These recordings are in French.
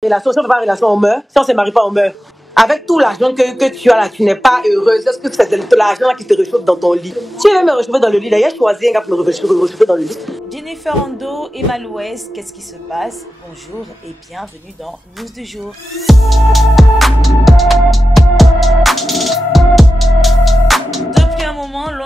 Relation, si on fait pas relation, on meurt. Si on se marie pas, on meurt. Avec tout l'argent que, que tu as là, tu n'es pas heureuse. Est-ce que c'est l'argent qui te réchauffe dans ton lit? Je veux me réchauffer dans le lit, d'ailleurs, choisi un gars pour me réchauffer dans le lit. Jennifer Ando et Malouès, qu'est-ce qui se passe? Bonjour et bienvenue dans News du jour.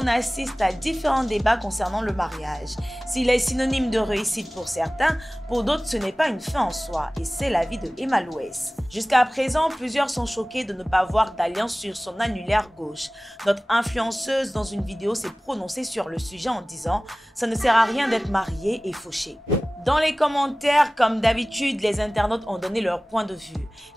L'on assiste à différents débats concernant le mariage. S'il est synonyme de réussite pour certains, pour d'autres ce n'est pas une fin en soi et c'est l'avis de Emma Louès. Jusqu'à présent, plusieurs sont choqués de ne pas voir d'alliance sur son annulaire gauche. Notre influenceuse dans une vidéo s'est prononcée sur le sujet en disant « ça ne sert à rien d'être marié et fauché ». Dans les commentaires, comme d'habitude, les internautes ont donné leur point de vue.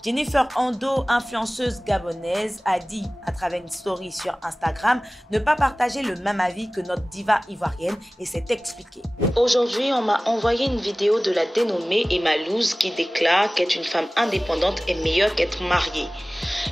Jennifer Ando, influenceuse gabonaise, a dit à travers une story sur Instagram ne pas partager le même avis que notre diva ivoirienne et s'est expliqué. Aujourd'hui, on m'a envoyé une vidéo de la dénommée Emma Louz qui déclare qu'être une femme indépendante est meilleure qu'être mariée.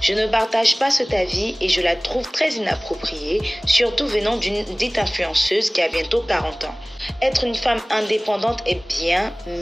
Je ne partage pas cet avis et je la trouve très inappropriée, surtout venant d'une dite influenceuse qui a bientôt 40 ans. Être une femme indépendante est bien,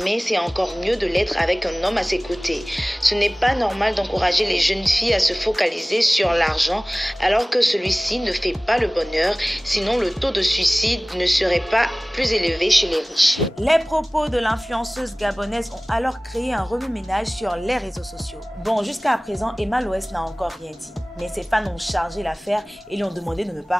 mais c'est encore mieux de l'être avec un homme à ses côtés. Ce n'est pas normal d'encourager les jeunes filles à se focaliser sur l'argent alors que celui-ci ne fait pas le bonheur, sinon le taux de suicide ne serait pas plus élevé chez les riches. Les propos de l'influenceuse gabonaise ont alors créé un remue-ménage sur les réseaux sociaux. Bon, jusqu'à présent, Emma Loès n'a encore rien dit, mais ses fans ont chargé l'affaire et lui ont demandé de ne pas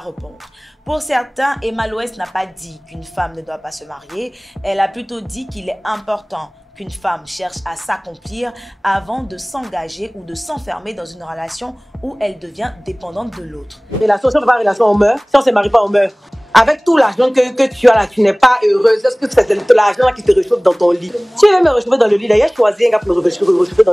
répondre. Pour certains, Emma Loès n'a pas dit qu'une femme ne doit pas se marier, elle a plutôt dit qu'il est important qu'une femme cherche à s'accomplir avant de s'engager ou de s'enfermer dans une relation où elle devient dépendante de l'autre. Relation, si on ne pas relation, on meurt. Si on ne se marie pas, on meurt. Avec tout l'argent que, que, tu as là, tu n'es pas heureuse. Est-ce que c'est l'argent qui te réchauffe dans ton lit? Je veux me réchauffer dans le lit, d'ailleurs, je choisis un gars pour me réchauffer dans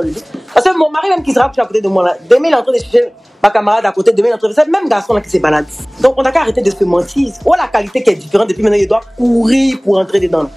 le lit. Parce que mon mari, même qui sera à côté de moi là, demain il est en train de chercher ma camarade à côté, demain il est en train de. Le même garçon là qui se balade. Donc on n'a qu'à arrêter de se mentir. Oh, la qualité qui est différente depuis maintenant, il doit courir pour entrer dedans.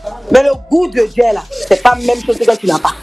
Goût de Dieu là, c'est pas la même chose que tu l'as pas.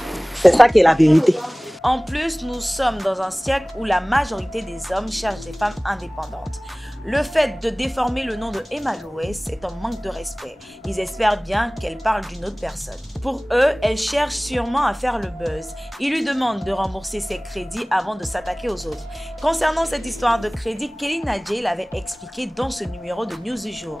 C'est ça qui est la vérité. En plus, nous sommes dans un siècle où la majorité des hommes cherchent des femmes indépendantes. Le fait de déformer le nom de Emma Loès est un manque de respect. Ils espèrent bien qu'elle parle d'une autre personne. Pour eux, elle cherche sûrement à faire le buzz. Ils lui demandent de rembourser ses crédits avant de s'attaquer aux autres. Concernant cette histoire de crédit, Kelly Nadjé l'avait expliqué dans ce numéro de News du jour.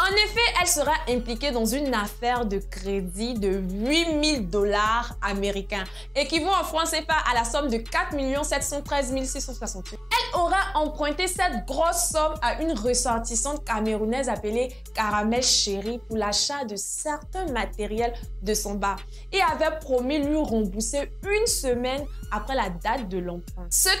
En effet, elle sera impliquée dans une affaire de crédit de 8000 dollars américains, équivaut en francs CFA à la somme de 4 713 668. Elle aura emprunté cette grosse somme à une ressortissante camerounaise appelée Caramel Chéri pour l'achat de certains matériels de son bar et avait promis lui rembourser une semaine après la date de l'emprunt. Cet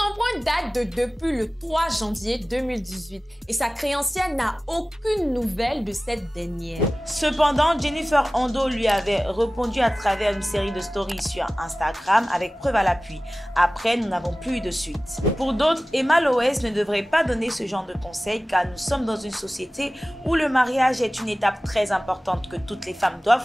emprunt date de depuis le 3 janvier 2018 et sa créancière n'a aucune nouvelle de cette dernière. Cependant, Jennifer Ando lui avait répondu à travers une série de stories sur Instagram avec preuve à l'appui. Après, nous n'avons plus eu de suite. Pour d'autres, Emma Loès ne devrait pas donner ce genre de conseils car nous sommes dans une société où le mariage est une étape très importante que toutes les femmes doivent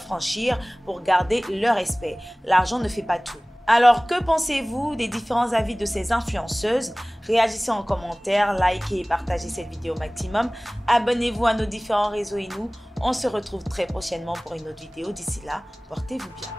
franchir pour garder leur respect. L'argent ne fait pas tout. Alors, que pensez-vous des différents avis de ces influenceuses? Réagissez en commentaire, likez et partagez cette vidéo au maximum. Abonnez-vous à nos différents réseaux et nous, on se retrouve très prochainement pour une autre vidéo. D'ici là, portez-vous bien.